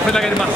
これだけでまあ、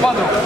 Cuatro.